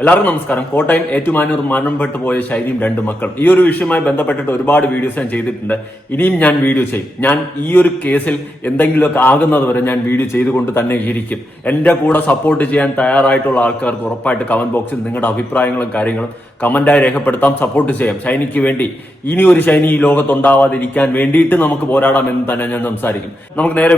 എല്ലാവർക്കും നമസ്കാരം. കോട്ടയം ഏറ്റുമാനൂർ മരണപ്പെട്ടു പോയ ശൈലിയും രണ്ട് മക്കളും. ഈ ഒരു വിഷയവുമായി ബന്ധപ്പെട്ടിട്ട് ഒരുപാട് വീഡിയോസ് ഞാൻ ചെയ്തിട്ടുണ്ട്. ഇനിയും ഞാൻ വീഡിയോ ചെയ്യും. ഞാൻ ഈ ഒരു കേസിൽ എന്തെങ്കിലുമൊക്കെ ആകുന്നത് വരെ ഞാൻ വീഡിയോ ചെയ്തുകൊണ്ട് തന്നെ ഇരിക്കും. എന്റെ കൂടെ സപ്പോർട്ട് ചെയ്യാൻ തയ്യാറായിട്ടുള്ള ആൾക്കാർക്ക് ഉറപ്പായിട്ട് കമന്റ് ബോക്സിൽ നിങ്ങളുടെ അഭിപ്രായങ്ങളും കാര്യങ്ങളും കമന്റായി രേഖപ്പെടുത്താം. സപ്പോർട്ട് ചെയ്യാം. ഷൈനിക്ക് വേണ്ടി. ഇനി ഒരു ഷൈനി ഈ ലോകത്തുണ്ടാവാതിരിക്കാൻ വേണ്ടിയിട്ട് നമുക്ക് പോരാടാം എന്ന് തന്നെ ഞാൻ സംസാരിക്കും. നമുക്ക് നേരെ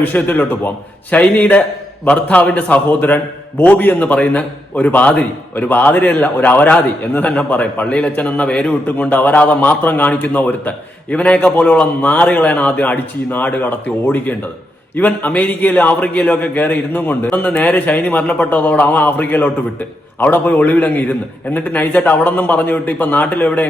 വിഷയത്തിലോട്ട് പോവാം. ഷൈനിയുടെ ഭർത്താവിന്റെ സഹോദരൻ ബോബി എന്ന് പറയുന്ന ഒരു പാതിരി ഒരു പാതിരിയല്ല ഒരു അവരാതി എന്ന് തന്നെ പറയും. പള്ളിയിലച്ചൻ എന്ന പേര് വിട്ടുകൊണ്ട് അവരാധം മാത്രം കാണിക്കുന്ന ഒരുത്തൻ. ഇവനെയൊക്കെ പോലെയുള്ള നാറുകളെയാണ് ആദ്യം അടിച്ച് ഈ നാട് കടത്തി ഓടിക്കേണ്ടത്. ഇവൻ അമേരിക്കയിലും ആഫ്രിക്കയിലും ഒക്കെ കയറി ഇരുന്നും കൊണ്ട് അന്ന് നേരെ ശൈനി മരണപ്പെട്ടതോടെ അവൻ ആഫ്രിക്കയിലോട്ട് വിട്ട്. അവിടെ പോയി ഒളിവിലങ്ങ് ഇരുന്ന്. എന്നിട്ട് നൈസായിട്ട് അവിടെ നിന്നും പറഞ്ഞു വിട്ട് ഇപ്പൊ നാട്ടിൽ എവിടെ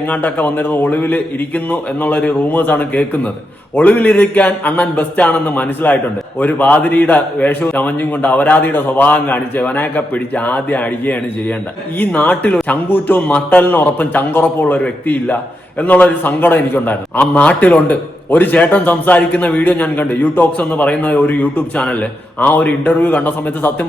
എങ്ങാണ്ടൊക്കെ വന്നിരുന്ന ഒളിവിൽ ഇരിക്കുന്നു എന്നുള്ള ഒരു റൂമേഴ്സ് ആണ് കേൾക്കുന്നത്. ഒളിവിലിരിക്കാൻ അണ്ണൻ ബെസ്റ്റ് ആണെന്ന് മനസ്സിലായിട്ടുണ്ട്. ഒരു പാതിരിയുടെ വേഷവും ചമഞ്ഞും കൊണ്ട് അവരാധിയുടെ സ്വഭാവം കാണിച്ച് അവനെയൊക്കെ പിടിച്ച് ആദ്യം അടിക്കുകയാണ് ചെയ്യേണ്ടത് ഈ നാട്ടിൽ ചങ്കൂറ്റവും മട്ടലിനും ഉറപ്പും ചങ്കുറപ്പുള്ള ഒരു വ്യക്തിയില്ല എന്നുള്ള ഒരു സങ്കടം എനിക്കുണ്ടായിരുന്നു. ആ നാട്ടിലുണ്ട്. ഒരു ചേട്ടൻ സംസാരിക്കുന്ന വീഡിയോ ഞാൻ കണ്ടു. യൂടോക്സ് എന്ന് പറയുന്ന ഒരു യൂട്യൂബ് ചാനലിൽ ആ ഒരു ഇന്റർവ്യൂ കണ്ട സമയത്ത് സത്യം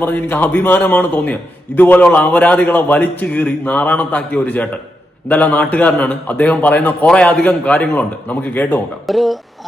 പറഞ്ഞ് എനിക്ക് അഭിമാനമാണ് തോന്നിയത്. ഇതുപോലെയുള്ള അപരാധികളെ വലിച്ചു കീറി നാറാണത്താക്കിയ ഒരു ചേട്ടൻ. എന്തെല്ലാം നാട്ടുകാരനാണ്. അദ്ദേഹം പറയുന്ന കുറെ അധികം കാര്യങ്ങളുണ്ട്. നമുക്ക് കേട്ടു നോക്കാം. ഒരു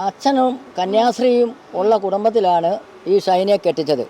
അച്ഛനും കന്യാസ്ത്രീയും ഉള്ള കുടുംബത്തിലാണ് ഈ ഷൈനിയെ കെട്ടിച്ചത്.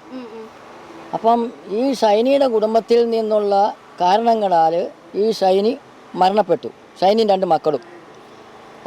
അപ്പം ഈ ഷൈനിയുടെ കുടുംബത്തിൽ നിന്നുള്ള കാരണങ്ങളാൽ ഈ ഷൈനി മരണപ്പെട്ടു. ഷൈനിയും രണ്ട് മക്കളും.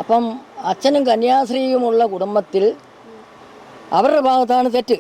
അപ്പം അച്ഛനും കന്യാസ്ത്രീയുമുള്ള കുടുംബത്തിൽ അവരുടെ ഭാഗത്താണ് തെറ്റ്.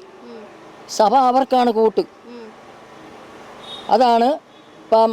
സഭ അവർക്കാണ് കൂട്ട്. അതാണ് ഇപ്പം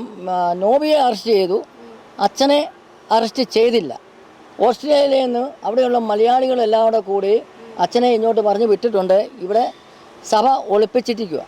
നോബിയെ അറസ്റ്റ് ചെയ്തു. അച്ഛനെ അറസ്റ്റ് ചെയ്തില്ല. ഓസ്ട്രേലിയയിൽ നിന്ന് അവിടെയുള്ള മലയാളികളെല്ലാം കൂടെ കൂടി അച്ഛനെ ഇങ്ങോട്ട് പറഞ്ഞു വിട്ടിട്ടുണ്ട്. ഇവിടെ സഭ ഒളിപ്പിച്ചിരിക്കുക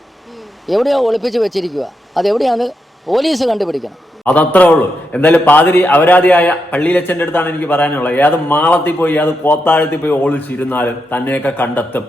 എവിടെയോ ഒളിപ്പിച്ച് വെച്ചിരിക്കുക അതെവിടെയാണ് പോലീസ് കണ്ടുപിടിക്കണം. അതത്രേ ഉള്ളൂ. എന്തായാലും പാതിരി അവരാധിയായ പള്ളിയിലച്ഛന്റെ അടുത്താണ് എനിക്ക് പറയാനുള്ളത്. ഏത് മാളത്തിൽ പോയി ഏത് കോത്താഴത്തിൽ പോയി ഓളിച്ചിരുന്നാലും തന്നെയൊക്കെ കണ്ടെത്തും.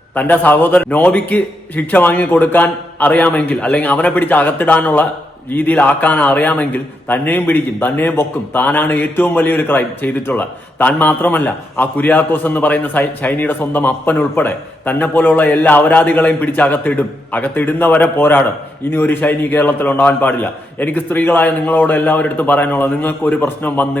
തന്റെ സഹോദരൻ നോബിക്ക് ശിക്ഷ വാങ്ങി കൊടുക്കാൻ അറിയാമെങ്കിൽ അല്ലെങ്കിൽ അവനെ പിടിച്ച് അകത്തിടാനുള്ള രീതിയിലാക്കാൻ അറിയാമെങ്കിൽ തന്നെയും പിടിക്കും തന്നെയും പൊക്കും. താനാണ് ഏറ്റവും വലിയൊരു ക്രൈം ചെയ്തിട്ടുള്ളത്. താൻ മാത്രമല്ല ആ കുര്യാക്കോസ് എന്ന് പറയുന്ന ചൈനയുടെ സ്വന്തം അപ്പൻ ഉൾപ്പെടെ തന്നെ പോലെയുള്ള എല്ലാ അപരാധികളെയും പിടിച്ച് അകത്തിടും. അകത്തിടുന്നവരെ പോരാടും. ഇനി ഒരു ശൈനി കേരളത്തിൽ ഉണ്ടാവാൻ പാടില്ല. എനിക്ക് സ്ത്രീകളായ നിങ്ങളോട് എല്ലാവരുടെ പറയാനുള്ളത് നിങ്ങൾക്ക് ഒരു പ്രശ്നം വന്നു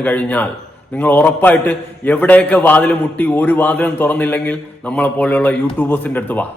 കഴിഞ്ഞാൽ നിങ്ങൾ ഉറപ്പായിട്ട് എവിടെയൊക്കെ വാതിൽ മുട്ടി ഒരു വാതിലും തുറന്നില്ലെങ്കിൽ നമ്മളെ പോലെയുള്ള യൂട്യൂബേഴ്സിന്റെ അടുത്ത് വാ.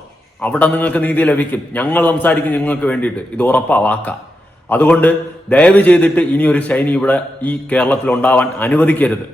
അവിടെ നിങ്ങൾക്ക് നീതി ലഭിക്കും. ഞങ്ങൾ സംസാരിക്കും നിങ്ങൾക്ക് വേണ്ടിയിട്ട്. ഇത് ഉറപ്പാ വാക്ക. അതുകൊണ്ട് ദയവ് ചെയ്തിട്ട് ഇനിയൊരു ശൈനി ഇവിടെ ഈ കേരളത്തിൽ ഉണ്ടാവാൻ അനുവദിക്കരുത്.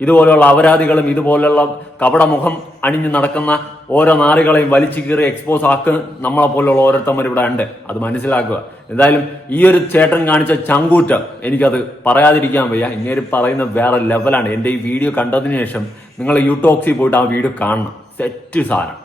ഇതുപോലെയുള്ള അപരാധികളും ഇതുപോലെയുള്ള കപടമുഖം അണിഞ്ഞു നടക്കുന്ന ഓരോ നാളുകളെയും വലിച്ചു കീറി എക്സ്പോസ് ആക്കുന്ന നമ്മളെ പോലെയുള്ള ഓരോരുത്തന്മാർ ഇവിടെ ഉണ്ട്. അത് മനസ്സിലാക്കുക. എന്തായാലും ഈ ഒരു ചേട്ടൻ കാണിച്ച ചങ്കൂറ്റം എനിക്കത് പറയാതിരിക്കാൻ വയ്യ. ഇങ്ങനെ പറയുന്ന വേറെ ലെവലാണ് എന്റെ ഈ വീഡിയോ കണ്ടതിന് ശേഷം നിങ്ങൾ യൂട്യൂബ്സിൽ പോയിട്ട് ആ വീഡിയോ കാണണം. സെറ്റ് സാധനം.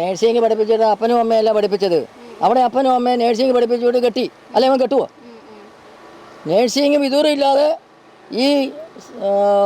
നേഴ്സിംഗ് പഠിപ്പിച്ചത് അപ്പനും അമ്മയല്ല പഠിപ്പിച്ചത്. അവിടെ അപ്പനും അമ്മയെ നേഴ്സിംഗ് പഠിപ്പിച്ചുകൊണ്ട് കെട്ടി. അല്ലെ അവൻ കെട്ടുവോ? നേഴ്സിംഗ് വിദൂരം ഇല്ലാതെ ഈ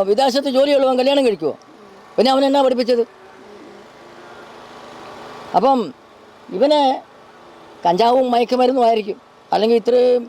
വിദേശത്ത് ജോലിയുള്ളവൻ കല്യാണം കഴിക്കുമോ പിന്നെ അവൻ എന്നാ പഠിപ്പിച്ചത്? അപ്പം ഇവനെ കഞ്ചാവും മയക്കുമരുന്നും ആയിരിക്കും. അല്ലെങ്കിൽ ഇത്രയും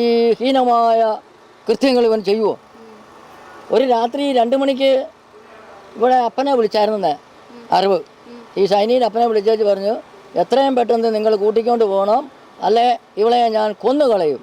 ഈ ഹീനമായ കൃത്യങ്ങൾ ഇവൻ ചെയ്യുമോ ഒരു രാത്രി രണ്ട് മണിക്ക് ഇവിടെ അപ്പനെ വിളിച്ചായിരുന്നേ അറിവ്. ഈ ഷൈനിയുടെ അപ്പനെ വിളിച്ചേച്ച് പറഞ്ഞു എത്രയും പെട്ടെന്ന് നിങ്ങൾ കൂട്ടിക്കൊണ്ട് പോകണം. അല്ലെ ഇവളെ ഞാൻ കൊന്നു കളയും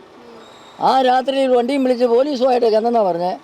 ആ രാത്രിയിൽ വണ്ടിയും വിളിച്ച് പോലീസുമായിട്ട് ചെന്നെന്നാ പറഞ്ഞേ.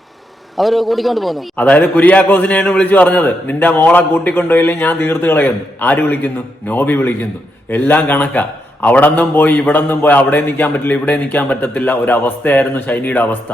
അവർ കൂട്ടിക്കൊണ്ട് പോന്നു. അതായത് കുര്യാക്കോസിനെയാണ് വിളിച്ചു പറഞ്ഞത്. നിന്റെ മോളെ കൂട്ടിക്കൊണ്ടുപോയില്ലെങ്കിൽ ഞാൻ തീർത്ത് കളയുന്നു. ആര് വിളിക്കുന്നു? നോബി വിളിക്കുന്നു. എല്ലാം കണക്കാ. അവിടെ നിന്നും പോയി ഇവിടെ നിന്നും പോയി അവിടെ നിൽക്കാൻ പറ്റില്ല ഇവിടെ നിൽക്കാൻ പറ്റത്തില്ല. ഒരു അവസ്ഥയായിരുന്നു ഷൈനിയുടെ അവസ്ഥ.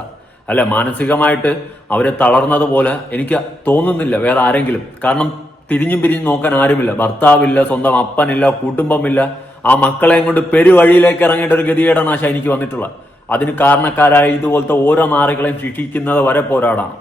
അല്ലെ? മാനസികമായിട്ട് അവരെ തളർന്നതുപോലെ എനിക്ക് തോന്നുന്നില്ല വേറെ ആരെങ്കിലും. കാരണം തിരിഞ്ഞും പിരിഞ്ഞും നോക്കാൻ ആരുമില്ല. ഭർത്താവില്ല സ്വന്തം അപ്പനില്ല കുടുംബമില്ല. ആ മക്കളെയും കൊണ്ട് പെരുവഴിയിലേക്ക് ഇറങ്ങേണ്ട ഒരു ഗതികേടാണ് ആ ഷൈനിക്ക് വന്നിട്ടുള്ളത്. അതിന് കാരണക്കാരായ ഇതുപോലത്തെ ഓരോ മാറികളെയും ശിക്ഷിക്കുന്നത് വരെ പോരാടാണ്.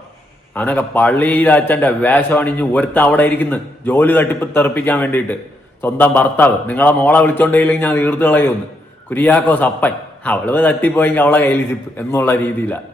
അവനൊക്കെ പള്ളിയിൽ അച്ഛന്റെ വേഷം അണിഞ്ഞ് ഒരുത്ത അവിടെ ഇരിക്കുന്നു. ജോലി തട്ടിപ്പ് തെറിപ്പിക്കാൻ വേണ്ടിയിട്ട്. സ്വന്തം ഭർത്താവ്. നിങ്ങളെ മോളെ വിളിച്ചോണ്ടെങ്കിൽ ഞാൻ തീർത്ത് കളയുമെന്ന്. കുര്യാക്കോസ് അപ്പൻ. അവൾ തട്ടിപ്പോയെങ്കിൽ അവളെ കയ്യിൽ ചിപ്പ് എന്നുള്ള രീതിയിലാണ്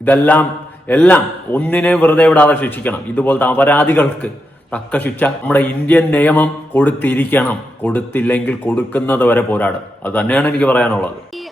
ഇതെല്ലാം എല്ലാം ഒന്നിനെ വെറുതെ വിടാതെ ശിക്ഷിക്കണം. ഇതുപോലത്തെ അപരാധികൾക്ക് തക്ക ശിക്ഷ നമ്മുടെ ഇന്ത്യൻ നിയമം കൊടുത്തിരിക്കണം. കൊടുത്തില്ലെങ്കിൽ കൊടുക്കുന്നത് വരെ പോരാടും. അത് തന്നെയാണ് എനിക്ക് പറയാനുള്ളത്.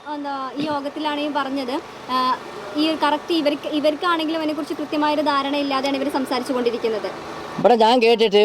ഈ എന്താ ഈ പറഞ്ഞത്. ഈ കറക്റ്റ് ഇവർക്ക് ഇവർക്കാണെങ്കിലും അതിനെക്കുറിച്ച് കൃത്യമായൊരു ധാരണ ഇല്ലാതെയാണ് ഇവർ സംസാരിച്ചു കൊണ്ടിരിക്കുന്നത് ഇവിടെ ഞാൻ കേട്ടിട്ട്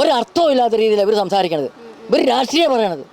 ഒരർത്ഥവും ഇല്ലാത്ത രീതിയിലാണ് ഇവർ സംസാരിക്കണത്. ഇവർ രാഷ്ട്രീയം പറയണത്.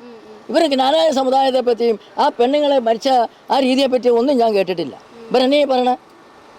ഇവർ ജ്ഞാനായ സമുദായത്തെ പറ്റിയും ആ പെണ്ണുങ്ങളെ മരിച്ച ആ രീതിയെ പറ്റിയും ഒന്നും ഞാൻ കേട്ടിട്ടില്ല. ഇവരെന്നീ പറയണ?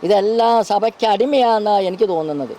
ഇതെല്ലാം സഭയ്ക്ക് അടിമയാണെന്നാണ് എനിക്ക് തോന്നുന്നത്.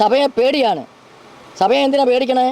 സഭയെ പേടിയാണ്. സഭയെ എന്തിനാ പേടിക്കണേ?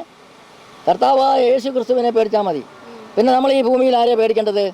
കർത്താവായ യേശു ക്രിസ്തുവിനെ പേടിച്ചാൽ മതി. പിന്നെ നമ്മൾ ഈ ഭൂമിയിൽ ആരെയാണ് പേടിക്കേണ്ടത്?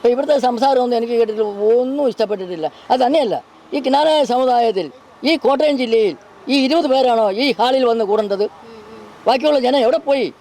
ഇപ്പം ഇവിടുത്തെ സംസാരമൊന്നും എനിക്ക് കേട്ടിട്ട് ഒന്നും ഇഷ്ടപ്പെട്ടിട്ടില്ല. അത് തന്നെയല്ല ഈ കിനാരായ സമുദായത്തിൽ ഈ കോട്ടയം ജില്ലയിൽ ഈ ഇരുപത് പേരാണോ ഈ ഹാളിൽ വന്ന് കൂടേണ്ടത്? ബാക്കിയുള്ള ജനം എവിടെ പോയി?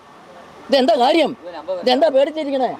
ഇതെന്താ കാര്യം? ഇതെന്താ പേടിച്ചിരിക്കണേ?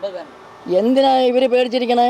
എന്തിനാ ഇവർ പേടിച്ചിരിക്കണേ?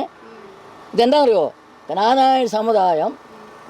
ഇതെന്താ അറിയോ? കനാനായ സമുദായം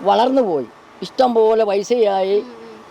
വളർന്നു പോയി. ഇഷ്ടം പോലെ പൈസയായി.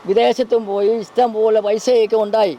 വിദേശത്തും പോയി. ഇഷ്ടം പോലെ പൈസയൊക്കെ ഉണ്ടായി.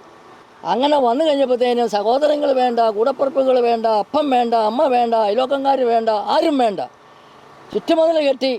അങ്ങനെ വന്നു കഴിഞ്ഞപ്പോഴത്തേനും സഹോദരങ്ങൾ വേണ്ട കൂടപ്പുറപ്പുകൾ വേണ്ട അപ്പം വേണ്ട അമ്മ വേണ്ട അയലോക്കംകാർ വേണ്ട ആരും വേണ്ട. ചുറ്റുമതിൽ കെട്ടി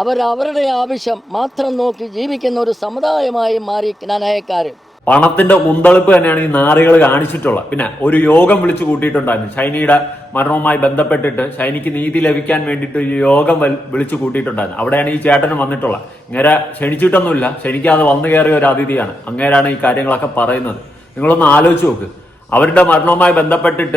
അവരവരുടെ ആവശ്യം മാത്രം നോക്കി ജീവിക്കുന്ന ഒരു സമുദായമായി മാറി കനാനായക്കാർ പണത്തിന്റെ മുന്തളിപ്പ് തന്നെയാണ് ഈ നാറികൾ കാണിച്ചിട്ടുള്ളത്. പിന്നെ ഒരു യോഗം വിളിച്ചു കൂട്ടിയിട്ടുണ്ടായിരുന്നു. ഷൈനിയുടെ മരണവുമായി ബന്ധപ്പെട്ടിട്ട് ഷൈനിക്ക് നീതി ലഭിക്കാൻ വേണ്ടിയിട്ട് ഒരു യോഗം വിളിച്ചു കൂട്ടിയിട്ടുണ്ടായിരുന്നു. അവിടെയാണ് ഈ ചേട്ടന് വന്നിട്ടുള്ളത്. ഇങ്ങനെ ക്ഷണിച്ചിട്ടൊന്നുമില്ല. ക്ഷണിക്കാതെ വന്നു കയറിയ ഒരു അതിഥിയാണ്. അങ്ങേരാണ് ഈ കാര്യങ്ങളൊക്കെ പറയുന്നത്. നിങ്ങളൊന്ന് ആലോചിച്ച് നോക്ക്. അവരുടെ മരണവുമായി ബന്ധപ്പെട്ടിട്ട്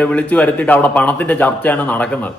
വിളിച്ചു വരുത്തിയിട്ട് അവിടെ പണത്തിന്റെ ചർച്ചയാണ് നടക്കുന്നത്.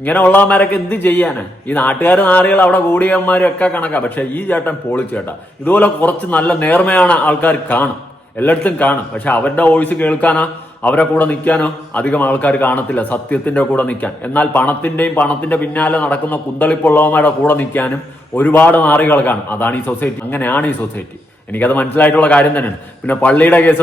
ഇങ്ങനെ ഉള്ളവന്മാരൊക്കെ എന്ത് ചെയ്യാന്? ഈ നാട്ടുകാർ നാറികൾ അവിടെ കൂടിയന്മാരും ഒക്കെ കണക്കാ. പക്ഷെ ഈ ചേട്ടൻ പൊളിച്ചു ചേട്ടാ ഇതുപോലെ കുറച്ച് നല്ല നേർമയാണ് ആൾക്കാർ കാണും. എല്ലായിടത്തും കാണും. പക്ഷെ അവരുടെ വോയിസ് കേൾക്കാനോ? അവരെ കൂടെ നിൽക്കാനോ? അധികം ആൾക്കാർ കാണത്തില്ല. സത്യത്തിന്റെ കൂടെ നിൽക്കാൻ. എന്നാൽ പണത്തിന്റെയും പണത്തിന്റെ പിന്നാലെ നടക്കുന്ന കുന്തളിപ്പുള്ളവന്മാരുടെ കൂടെ നിൽക്കാനും ഒരുപാട് നാറികൾ കാണും. അതാണ് ഈ സൊസൈറ്റി. അങ്ങനെയാണ് ഈ സൊസൈറ്റി. എനിക്കത് മനസ്സിലായിട്ടുള്ള കാര്യം തന്നെയാണ്. പിന്നെ പള്ളിയുടെ കേസ്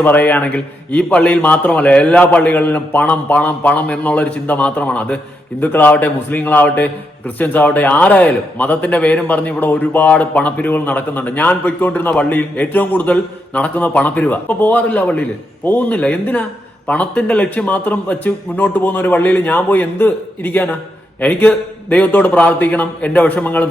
പറയുകയാണെങ്കിൽ ഈ പള്ളിയിൽ മാത്രമല്ല എല്ലാ പള്ളികളിലും പണം പണം പണം എന്നുള്ളൊരു ചിന്ത മാത്രമാണ്. അത് ഹിന്ദുക്കളാവട്ടെ മുസ്ലിങ്ങളാവട്ടെ ക്രിസ്ത്യൻസ് ആവട്ടെ ആരായാലും മതത്തിന്റെ പേരും പറഞ്ഞ് ഇവിടെ ഒരുപാട് പണപ്പിരിവുകൾ നടക്കുന്നുണ്ട്. ഞാൻ പൊയ്ക്കൊണ്ടിരുന്ന പള്ളിയിൽ ഏറ്റവും കൂടുതൽ നടക്കുന്ന പണപ്പിരിവ. ഇപ്പൊ പോവാറില്ല പള്ളിയിൽ? പോകുന്നില്ല എന്തിനാ? പണത്തിന്റെ ലക്ഷ്യം മാത്രം വെച്ച് മുന്നോട്ട് പോകുന്ന ഒരു പള്ളിയിൽ ഞാൻ പോയി എന്ത് ഇരിക്കാനാ? എനിക്ക് ദൈവത്തോട് പ്രാർത്ഥിക്കണം എന്റെ വിഷമങ്ങളും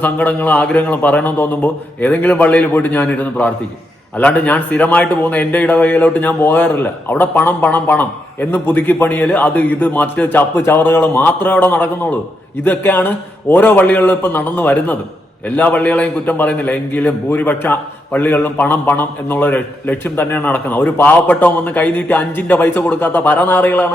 സങ്കടങ്ങളും ആഗ്രഹങ്ങളും പറയണമെന്ന് തോന്നുമ്പോൾ ഏതെങ്കിലും പള്ളിയിൽ പോയിട്ട് ഞാൻ ഇരുന്ന് പ്രാർത്ഥിക്കും. അല്ലാണ്ട് ഞാൻ സ്ഥിരമായിട്ട് പോകുന്ന എന്റെ ഇടവകയിലോട്ട് ഞാൻ പോകാറില്ല. അവിടെ പണം പണം പണം. എന്ന് പുതുക്കി പണിയൽ അത് ഇത് മറ്റ് ചപ്പ് ചവറുകൾ മാത്രമേ അവിടെ നടക്കുന്നുള്ളൂ. ഇതൊക്കെയാണ് ഓരോ പള്ളികളിലും ഇപ്പം നടന്നു വരുന്നത്. എല്ലാ പള്ളികളെയും കുറ്റം പറയുന്നില്ല. എങ്കിലും ഭൂരിപക്ഷ പള്ളികളിലും പണം പണം എന്നുള്ള ലക്ഷ്യം തന്നെയാണ് നടക്കുന്നത്. ഒരു പാവപ്പെട്ടവൻ വന്ന് കൈനീട്ടി അഞ്ചിന്റെ പൈസ കൊടുക്കാത്ത പരനാറികളാണ്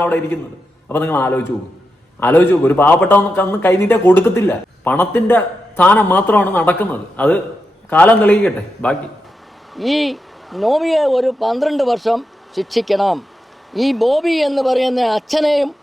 അവിടെ ഇരിക്കുന്നത്. അപ്പൊ നിങ്ങൾ ആലോചിച്ചു പോകും ആലോചിച്ച് നോക്കൂ ഒരു പാവപ്പെട്ടവൻ അന്ന് കൈനീട്ടേ കൊടുക്കത്തില്ല. പണത്തിന്റെ സ്ഥാനം മാത്രമാണ് നടക്കുന്നത്. അത് കാലം തെളിയിക്കട്ടെ. ബാക്കി. ഈ നോബിയെ ഒരു പന്ത്രണ്ട് വർഷം ശിക്ഷിക്കണം. ഈ ബോബി എന്ന് പറയുന്ന അച്ഛനെയും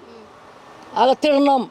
അകത്തിടണം.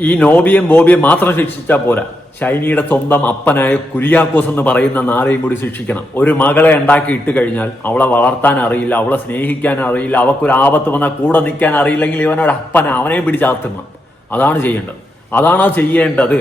ഈ നോബിയും ബോബിയും മാത്രം ശിക്ഷിച്ചാൽ പോരാ. ഷൈനിയുടെ സ്വന്തം അപ്പനായ കുര്യാക്കോസ് എന്ന് പറയുന്ന നാളെയും കൂടി ശിക്ഷിക്കണം. ഒരു മകളെ ഉണ്ടാക്കി ഇട്ട് കഴിഞ്ഞാൽ അവളെ വളർത്താൻ അറിയില്ല അവളെ സ്നേഹിക്കാൻ അറിയില്ല അവക്കൊരു ആപത്ത് വന്നാൽ കൂടെ നിൽക്കാൻ അറിയില്ലെങ്കിൽ ഇവനൊരു അപ്പന അവനെയും പിടിച്ചാത്തണം അതാണ് ചെയ്യേണ്ടത്. അതാണ് ആ ചെയ്യേണ്ടത്.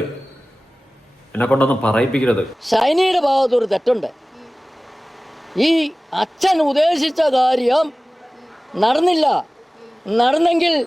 എന്നെ കൊണ്ടൊന്നും പറയിപ്പിക്കരുത്. ഷൈനിയുടെ ഭാഗത്തൊരു തെറ്റുണ്ട്. ഈ അച്ഛൻ ഉദ്ദേശിച്ച കാര്യം നടന്നില്ല. നടന്നെങ്കിൽ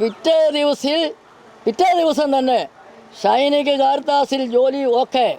പിറ്റേ ദിവസിൽ പിറ്റേ ദിവസം തന്നെ ഷൈനിക്ക് കാർത്താസിൽ ജോലി ഓക്കെ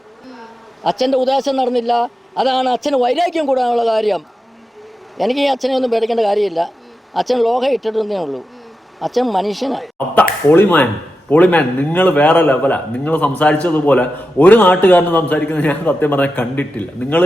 അച്ഛന്റെ ഉദ്ദേശം നടന്നില്ല. അതാണ് അച്ഛന് വൈരാഗ്യം കൂടാനുള്ള കാര്യം. എനിക്ക് ഈ അച്ഛനെ ഒന്നും പേടിക്കേണ്ട കാര്യമില്ല. അച്ഛൻ ലോകം ഇട്ടിട്ടുണ്ടേ ഉള്ളൂ. അച്ഛൻ മനുഷ്യനാണ് അത്ത പൊളിമാൻ പൊളിമാൻ നിങ്ങൾ വേറെ ലെവലാ നിങ്ങൾ സംസാരിച്ചതുപോലെ ഒരു നാട്ടുകാരന് സംസാരിക്കുന്നത് ഞാൻ സത്യം പറഞ്ഞാൽ കണ്ടിട്ടില്ല. നിങ്ങൾ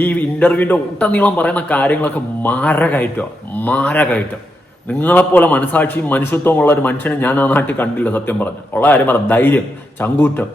ഈ ഇന്റർവ്യൂവിന്റെ ഒട്ടനീളം പറയുന്ന കാര്യങ്ങളൊക്കെ മാരകയറ്റോ മാരകയറ്റം നിങ്ങളെപ്പോലെ മനസാക്ഷിയും മനുഷ്യത്വമുള്ള ഒരു മനുഷ്യനെ ഞാൻ ആ നാട്ടിൽ കണ്ടില്ല സത്യം പറഞ്ഞു ഉള്ള കാര്യം പറ ധൈര്യം ചങ്കൂറ്റം.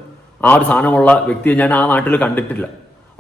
ആ ഒരു സാധനമുള്ള വ്യക്തിയെ ഞാൻ ആ നാട്ടിൽ കണ്ടിട്ടില്ല.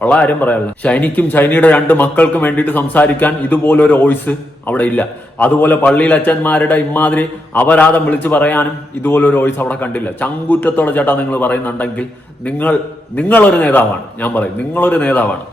ഉള്ള കാര്യം പറയാനുള്ള ഷൈനിക്കും ഷൈനിയുടെ രണ്ട് മക്കൾക്കും വേണ്ടിയിട്ട് സംസാരിക്കാൻ ഇതുപോലെ ഒരു വോയിസ് അവിടെ ഇല്ല. അതുപോലെ പള്ളിയിൽ അച്ഛന്മാരുടെ ഇമാതിരി അപരാധം വിളിച്ചു പറയാനും ഇതുപോലെ ഒരു വോയിസ് അവിടെ കണ്ടില്ല. ചങ്കൂറ്റത്തോടെ ചേട്ടാ നിങ്ങൾ പറയുന്നുണ്ടെങ്കിൽ നിങ്ങൾ നിങ്ങളൊരു നേതാവാണ്. ഞാൻ പറയും നിങ്ങളൊരു നേതാവാണ്.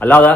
അല്ലാതെ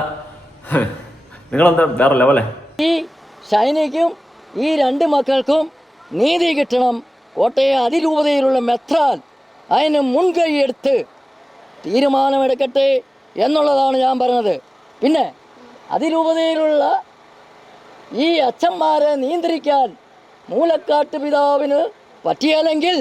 നിങ്ങളെന്താ വേറെ ലെവലേ ഈ ഷൈനിക്കും ഈ രണ്ട് മക്കൾക്കും നീതി കിട്ടണം. കോട്ടയെ അതിരൂപതയിലുള്ള മെത്രാൻ അതിന് മുൻകൈയെടുത്ത് തീരുമാനമെടുക്കട്ടെ എന്നുള്ളതാണ് ഞാൻ പറഞ്ഞത്. പിന്നെ അതിരൂപതയിലുള്ള ഈ അച്ഛന്മാരെ നിയന്ത്രിക്കാൻ മൂലക്കാട്ട് പിതാവിന് പറ്റിയാലെങ്കിൽ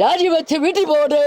രാജിവെച്ച് വീട്ടിൽ പോട്ടെ.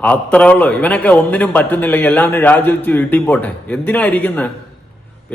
അത്രേ ഉള്ളൂ. ഇവനൊക്കെ ഒന്നിനും പറ്റുന്നില്ലെങ്കിൽ എല്ലാവരും രാജിവെച്ച് വീട്ടിൽ പോട്ടെ. എന്തിനാ ഇരിക്കുന്നത്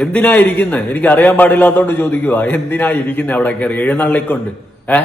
എന്തിനാ ഇരിക്കുന്നത് എനിക്ക് അറിയാൻ പാടില്ലാത്തോണ്ട് ചോദിക്കുക എന്തിനാ ഇരിക്കുന്നത് അവിടെ കയറി? എഴുന്നള്ളിക്കൊണ്ട്. ഏ?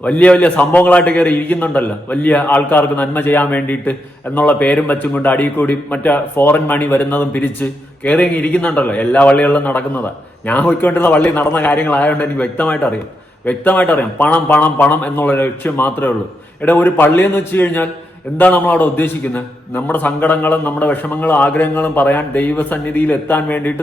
വലിയ വലിയ സംഭവങ്ങളായിട്ട് കയറി ഇരിക്കുന്നുണ്ടല്ലോ. വലിയ ആൾക്കാർക്ക് നന്മ ചെയ്യാൻ വേണ്ടിയിട്ട് എന്നുള്ള പേരും വെച്ചും കൊണ്ട് അടിയിൽ കൂടി മറ്റേ ഫോറിൻ മണി വരുന്നതും പിരിച്ച് കയറി ഇരിക്കുന്നുണ്ടല്ലോ എല്ലാ വള്ളികളിലും നടക്കുന്നത്. ഞാൻ പോയിക്കൊണ്ടിരുന്ന വള്ളി നടന്ന കാര്യങ്ങളായതുകൊണ്ട് എനിക്ക് വ്യക്തമായിട്ട് അറിയാം. വ്യക്തമായിട്ട് അറിയാം. പണം പണം പണം എന്നുള്ള ലക്ഷ്യം മാത്രമേ ഉള്ളൂ. ഇവിടെ ഒരു പള്ളി എന്ന് വെച്ച് കഴിഞ്ഞാൽ എന്താണ് നമ്മൾ അവിടെ ഉദ്ദേശിക്കുന്നത് നമ്മുടെ സങ്കടങ്ങളും നമ്മുടെ വിഷമങ്ങളും ആഗ്രഹങ്ങളും പറയാൻ ദൈവസന്നിധിയിൽ എത്താൻ വേണ്ടിയിട്ട്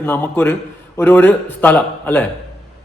നമുക്കൊരു ഒരു ഒരു സ്ഥലം അല്ലെ?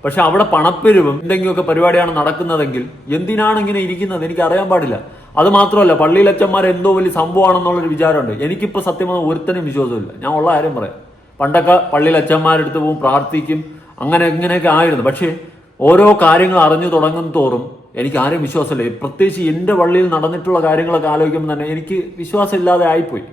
പക്ഷെ അവിടെ പണപ്പെരുവും എന്തെങ്കിലുമൊക്കെ പരിപാടിയാണ് നടക്കുന്നതെങ്കിൽ എന്തിനാണ് ഇങ്ങനെ ഇരിക്കുന്നത്? എനിക്ക് അറിയാൻ പാടില്ല. അത് മാത്രമല്ല പള്ളിയിലച്ചന്മാർ എന്തോ വലിയ സംഭവമാണെന്നുള്ളൊരു വിചാരമുണ്ട്. എനിക്കിപ്പോൾ സത്യം ഒരുത്തനും വിശ്വാസമില്ല. ഞാൻ ഉള്ള കാര്യം പറയാം. പണ്ടൊക്കെ പള്ളിയിൽ അച്ഛന്മാരെടുത്ത് പോകും പ്രാർത്ഥിക്കും അങ്ങനെ ഇങ്ങനെയൊക്കെ ആയിരുന്നു. പക്ഷേ ഓരോ കാര്യങ്ങൾ അറിഞ്ഞു തുടങ്ങും തോറും എനിക്ക് ആരും വിശ്വാസമില്ല. പ്രത്യേകിച്ച് എന്റെ പള്ളിയിൽ നടന്നിട്ടുള്ള കാര്യങ്ങളൊക്കെ ആലോചിക്കുമ്പോൾ തന്നെ എനിക്ക് വിശ്വാസമില്ലാതെ ആയിപ്പോയി.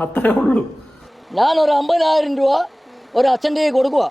അത്രേ ഉള്ളൂ. ഞാൻ ഒരു അമ്പതിനായിരം രൂപ ഒരു അച്ഛന്റെ കൊടുക്കുക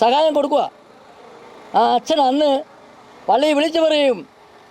സഹായം കൊടുക്കുക ആ അച്ഛൻ അന്ന് പള്ളി വിളിച്ചു പറയും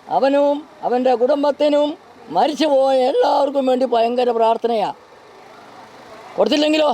അവനും അവന്റെ കുടുംബത്തിനും മരിച്ചു പോയ എല്ലാവർക്കും വേണ്ടി ഭയങ്കര പ്രാർത്ഥനയാ. കൊടുത്തില്ലെങ്കിലോ?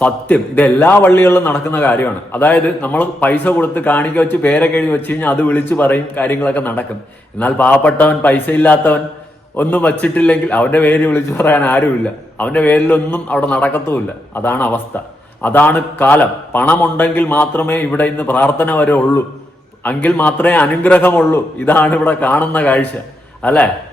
സത്യം. ഇത് എല്ലാ പള്ളികളിലും നടക്കുന്ന കാര്യമാണ്. അതായത് നമ്മൾ പൈസ കൊടുത്ത് കാണിക്ക വെച്ച് പേരൊക്കെ എഴുതി വെച്ച് കഴിഞ്ഞാൽ അത് വിളിച്ചു പറയും കാര്യങ്ങളൊക്കെ നടക്കും. എന്നാൽ പാവപ്പെട്ടവൻ പൈസ ഇല്ലാത്തവൻ ഒന്നും വച്ചിട്ടില്ലെങ്കിൽ അവന്റെ പേര് വിളിച്ചു പറയാൻ ആരുമില്ല. അവന്റെ പേരിലൊന്നും അവിടെ നടക്കത്തുമില്ല. അതാണ് അവസ്ഥ. അതാണ് കാലം. പണമുണ്ടെങ്കിൽ മാത്രമേ ഇവിടെ ഇന്ന് പ്രാർത്ഥന വരെ ഉള്ളൂ. എങ്കിൽ മാത്രമേ അനുഗ്രഹമുള്ളൂ. ഇതാണ് ഇവിടെ കാണുന്ന കാഴ്ച. അല്ലെ?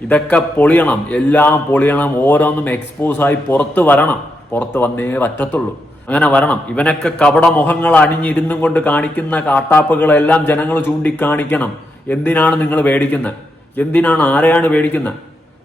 ഇതൊക്കെ പൊളിയണം. എല്ലാം പൊളിയണം. ഓരോന്നും എക്സ്പോസ് ആയി പുറത്ത് വരണം. പുറത്ത് വന്നേ പറ്റത്തുള്ളൂ. അങ്ങനെ വരണം. ഇവനൊക്കെ കപട മുഖങ്ങൾ അണിഞ്ഞിരുന്നും കൊണ്ട് കാണിക്കുന്ന കാട്ടാപ്പുകളെല്ലാം ജനങ്ങൾ ചൂണ്ടിക്കാണിക്കണം. എന്തിനാണ് നിങ്ങൾ പേടിക്കുന്നത്? എന്തിനാണ് ആരെയാണ് പേടിക്കുന്നത്?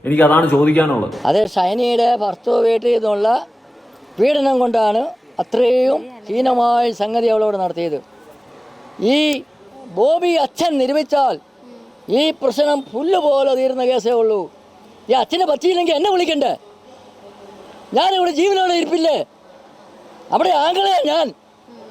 എനിക്ക് അതാണ് ചോദിക്കാനുള്ളത്. അത് ഷൈനയുടെ ഭർത്തൃ വീട്ടിൽ നിന്നുള്ള പീഡനം കൊണ്ടാണ് അത്രയും ഹീനമായ സംഗതി അവളോട് നടത്തിയത്. ഈ ബോബി അച്ഛൻ നിർമ്മിച്ചാൽ ഈ പ്രശ്നം പുല്ല് പോലെ തീരുന്ന കേസേ ഉള്ളൂ. ഈ അച്ഛനെ പറ്റിയില്ലെങ്കിൽ എന്നെ വിളിക്കണ്ടേ? ഞാനിവിടെ ജീവനോടെ ഇരിപ്പില്ലേ? അവിടെ ആങ്ങളെ ഞാൻ.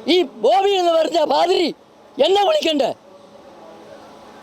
ഈ ബോബി എന്ന് പറഞ്ഞ പാതിരി എന്നെ വിളിക്കണ്ടേ?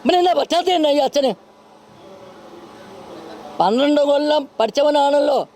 പിന്നെ എന്നാ പറ്റാത്ത എന്നാ ഈ അച്ഛന്? പന്ത്രണ്ട് കൊല്ലം പഠിച്ചവനാണല്ലോ.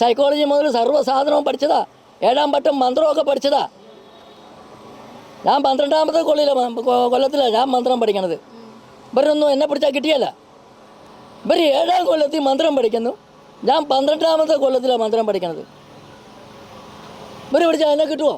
സൈക്കോളജി മുതൽ സർവസാധനവും പഠിച്ചതാ. ഏഴാം പട്ടം മന്ത്രമൊക്കെ പഠിച്ചതാ. ഞാൻ പന്ത്രണ്ടാമത്തെ കൊള്ളില കൊല്ലത്തിലാണ് ഞാൻ മന്ത്രം പഠിക്കണത്. ഇവരൊന്നും എന്നെ പിടിച്ചാൽ കിട്ടിയല്ല. ഇവർ ഏഴാം കൊല്ലത്തിൽ മന്ത്രം പഠിക്കുന്നു. ഞാൻ പന്ത്രണ്ടാമത്തെ കൊല്ലത്തിലാണ് മന്ത്രം പഠിക്കണത്. ഇവർ പിടിച്ചാൽ എന്നെ കിട്ടുമോ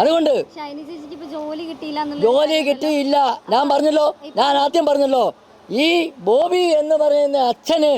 അതുകൊണ്ട് ജോലി കിട്ടിയില്ല ഞാൻ പറഞ്ഞല്ലോ ഞാൻ ആദ്യം പറഞ്ഞല്ലോ ഈ ബോബി എന്ന് പറയുന്ന അച്ഛന്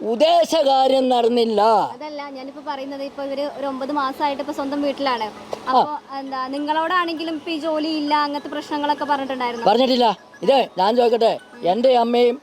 ഉദ്ദേശകാര്യം നടന്നില്ല. അതല്ല ഞാനിപ്പോ പറയുന്നത് ഇപ്പൊ ഇവർ ഒരു ഒമ്പത് മാസമായിട്ട് ഇപ്പൊ സ്വന്തം വീട്ടിലാണ്. അപ്പൊ എന്താ നിങ്ങളോടാണെങ്കിലും ഇപ്പൊ ഈ ജോലി ഇല്ല അങ്ങനത്തെ പ്രശ്നങ്ങളൊക്കെ പറഞ്ഞിട്ടുണ്ടായിരുന്നു? പറഞ്ഞിട്ടില്ല. ഇത് ഞാൻ ചോദിക്കട്ടെ എന്റെ അമ്മയും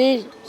ഈ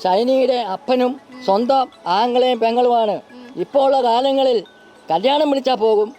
ഷൈനിയുടെ അപ്പനും സ്വന്തം ആങ്ങളെയും പെങ്ങളുമാണ്. ഇപ്പോൾ ഉള്ള കാലങ്ങളിൽ കല്യാണം വിളിച്ചാൽ പോകും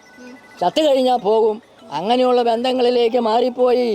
ചത്തു കഴിഞ്ഞാൽ പോകും അങ്ങനെയുള്ള ബന്ധങ്ങളിലേക്ക് മാറിപ്പോയി.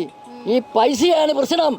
ഈ പൈസയാണ് പ്രശ്നം.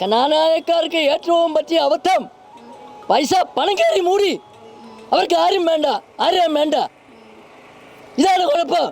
കനാനായക്കാർക്ക് ഏറ്റവും പറ്റിയ അബദ്ധം. പൈസ പണം കയറി മൂടി. അവർക്ക് ആരും വേണ്ട ആരെയും വേണ്ട. ഇതാണ് കുഴപ്പം.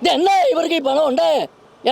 ഇത് എന്നാ ഇവർക്ക് ഈ പണം ഉണ്ടായേ?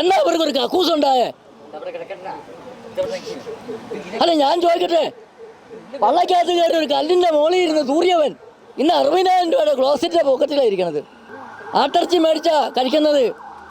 എന്നാ ഇവർക്ക് ഒരു കക്കൂസ് ഉണ്ടായേ? അല്ല ഞാൻ ചോദിക്കട്ടെ. പള്ളക്കകത്ത് കയറി ഒരു കല്ലിന്റെ മുകളിൽ ഇരുന്ന് തൂറിയവൻ ഇന്ന് അറുപതിനായിരം രൂപയുടെ ക്ലോസറ്റിന്റെ പോക്കറ്റിലാണ് ഇരിക്കണത്. ആട്ടിറച്ചി മേടിച്ചാ കഴിക്കുന്നത്.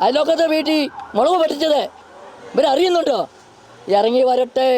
അയലോക്കത്തെ വീട്ടിൽ മുളക് പറ്റിച്ചത് ഇവരറിയുന്നുണ്ടോ? ഇറങ്ങി വരട്ടെ.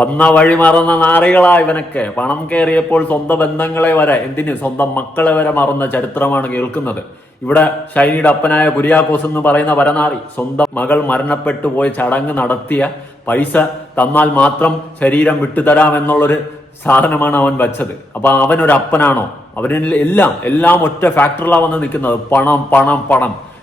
വന്ന വഴി മറന്ന നാറികളാ ഇവനൊക്കെ. പണം കയറിയപ്പോൾ സ്വന്തം ബന്ധങ്ങളെ വരെ എന്തിന്? സ്വന്തം മക്കളെ വരെ മറന്ന ചരിത്രമാണ് കേൾക്കുന്നത്. ഇവിടെ ഷൈനിയുടെ അപ്പനായ കുര്യാക്കോസ് എന്ന് പറയുന്ന വരനാറി സ്വന്തം മകൾ മരണപ്പെട്ടു പോയ ചടങ്ങ് നടത്തിയ പൈസ തന്നാൽ മാത്രം ശരീരം വിട്ടുതരാം എന്നുള്ളൊരു സാധനമാണ് അവൻ വെച്ചത്. അപ്പൊ അവനൊരു അപ്പനാണോ അവനിൽ എല്ലാം എല്ലാം ഒറ്റ ഫാക്ടറിലാണ് വന്ന് നിൽക്കുന്നത്. പണം പണം പണം.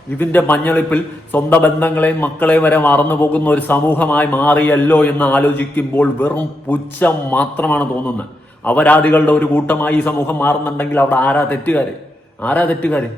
ഇതിന്റെ മഞ്ഞളിപ്പിൽ സ്വന്തം ബന്ധങ്ങളെയും മക്കളെയും വരെ മറന്നു പോകുന്ന ഒരു സമൂഹമായി മാറിയല്ലോ എന്ന് ആലോചിക്കുമ്പോൾ വെറും പുച്ഛം മാത്രമാണ് തോന്നുന്നത്. അപരാധികളുടെ ഒരു കൂട്ടമായി ഈ സമൂഹം മാറുന്നുണ്ടെങ്കിൽ അവിടെ ആരാ തെറ്റുകാര്? ആരാ തെറ്റുകാര്?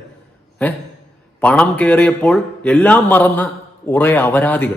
ഏ? പണം കയറിയപ്പോൾ എല്ലാം മറന്ന ഉറേ അപരാധികൾ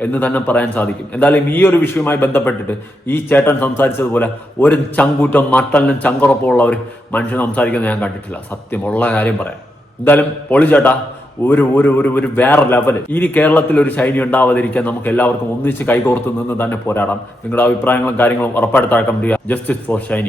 എന്ന് തന്നെ പറയാൻ സാധിക്കും. എന്തായാലും ഈ ഒരു വിഷയവുമായി ബന്ധപ്പെട്ടിട്ട് ഈ ചേട്ടൻ സംസാരിച്ചതുപോലെ ഒരു ചങ്കൂറ്റം നട്ടലിനും ചങ്കുറപ്പുള്ള ഒരു മനുഷ്യൻ സംസാരിക്കുന്നത് ഞാൻ കണ്ടിട്ടില്ല. സത്യമുള്ള കാര്യം പറയാം. എന്തായാലും പൊളി ചേട്ടാ ഒരു ഒരു ഒരു ഒരു വേറെ ലെവൽ ഇനി കേരളത്തിൽ ഒരു ശൈലി ഉണ്ടാവാതിരിക്കാൻ നമുക്ക് എല്ലാവർക്കും ഒന്നിച്ച് കൈകോർത്ത് നിന്ന് തന്നെ പോരാടാം. നിങ്ങളുടെ അഭിപ്രായങ്ങളും കാര്യങ്ങളും ഉറപ്പായിട്ട് കമന്റ് ജസ്റ്റിസ് ഫോർ ഷൈനി